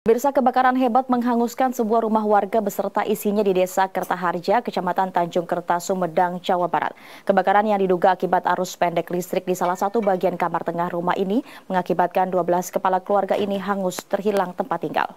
Birsa kebakaran hebat menghanguskan sebuah rumah warga beserta isinya di Desa Kertaharja, Kecamatan Tanjung Kerta, Sumedang, Jawa Barat. Kebakaran yang diduga akibat arus pendek listrik di salah satu bagian kamar tengah rumah ini mengakibatkan 12 kepala keluarga ini hangus terhilang tempat tinggal.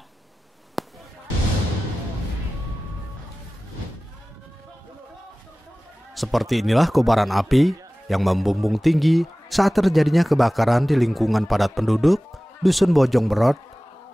Seperti inilah kobaran api yang membumbung tinggi saat terjadinya kebakaran di lingkungan padat penduduk Dusun Bojong Berot,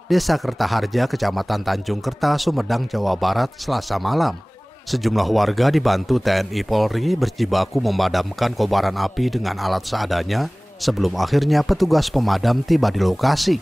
Desa Kertaharja, Kecamatan Tanjung Kerta, Sumedang, Jawa Barat, Selasa malam. Sejumlah warga dibantu TNI Polri berjibaku memadamkan kobaran api dengan alat seadanya sebelum akhirnya petugas pemadam tiba di lokasi.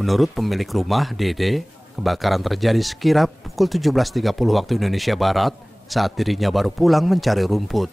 Menurut pemilik rumah, Dede, kebakaran terjadi sekira pukul 17.30 waktu Indonesia Barat saat dirinya baru pulang mencari rumput.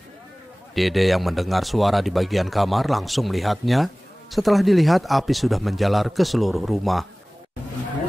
Dede yang mendengar suara di bagian kamar langsung melihatnya setelah dilihat api sudah menjalar ke seluruh rumah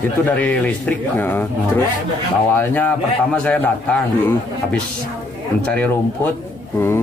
itu dari listrik. Ya, terus awalnya pertama saya datang, hmm. habis mencari rumput, hmm.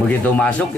begitu masuk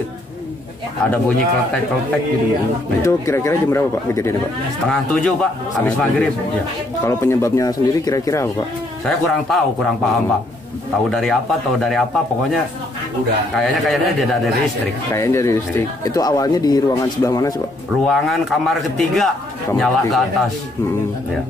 ada bunyi kletek-kletek gitu. Nah, itu kira-kira jam berapa Pak kejadiannya Pak? Setengah tujuh Pak, habis maghrib. Ya. Kalau penyebabnya sendiri kira-kira apa Pak? Saya kurang tahu, kurang paham hmm. Pak. Tahu dari apa, tahu dari apa, pokoknya udah kayaknya kayaknya dia dari listrik. Kayaknya dari listrik. Ya. Itu awalnya di ruangan sebelah mana sih Pak? Ruangan kamar ketiga, kamar nyala ketiga. ke atas. Hmm. Ya.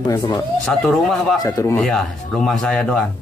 Satu rumah Pak. Satu rumah. Iya, rumah saya doang.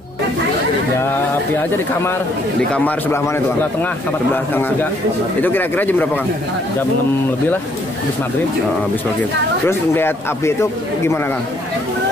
Ya api aja di kamar. Di kamar sebelah mana itu? Sebelah tengah, kamar sebelah tengah. Juga. Itu kira-kira jam berapa Kang? Jam 6 lebih lah, habis maghrib. Oh, habis maghrib. Terus lihat api itu gimana Kang?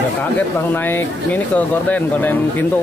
Ya kaget langsung naik ini ke gorden, gorden pintu.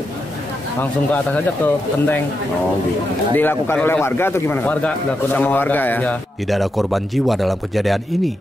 Langsung ke atas aja ke kendeng. Oh, gitu. Dilakukan oleh warga atau gimana? Warga, dilakukan sama warga, warga ya? ya. Tidak ada korban jiwa dalam kejadian ini.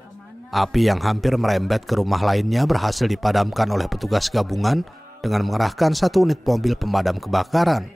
Api yang hampir merembet ke rumah lainnya berhasil dipadamkan oleh petugas gabungan dengan mengerahkan satu unit mobil pemadam kebakaran.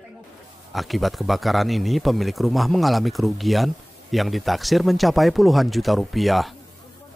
Akibat kebakaran ini, pemilik rumah mengalami kerugian yang ditaksir mencapai puluhan juta rupiah.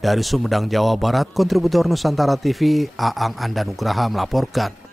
Dari Sumedang, Jawa Barat, kontributor Nusantara TV, Aang Andanugraha melaporkan.